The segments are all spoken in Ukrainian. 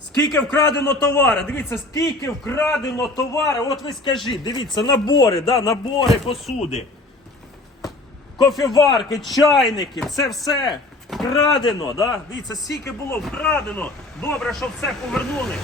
Скільки вкрадено товару? Дивіться, скільки вкрадено товару. От ви скажіть, дивіться, набори, да, набори посуди. Кофеварки, чайники, це все вкрадено. Да? Дивіться, скільки було вкрадено. Добре, що все повернули.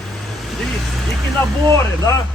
Дивіться, які набори, да?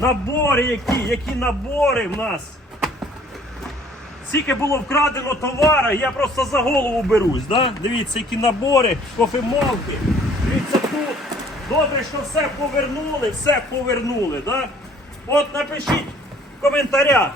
Набори які, які набори в нас. Скільки було вкрадено товару, я просто за голову берусь. Да? Дивіться, які набори, кофемолки. Дивіться тут. Добре, що все повернули, все повернули. Да? От напишіть в коментарях,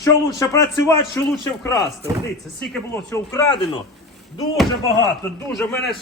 що краще працювати, що краще вкрасти. От дивіться, скільки було всього вкрадено. Дуже багато, дуже. В мене ж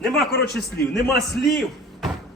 нема коротше слів, нема слів.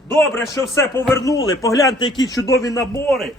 Добре, що все повернули. Погляньте, які чудові набори.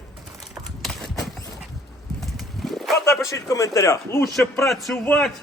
Напишіть в коментарях, лучше працювати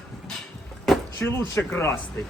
чи лучше красти.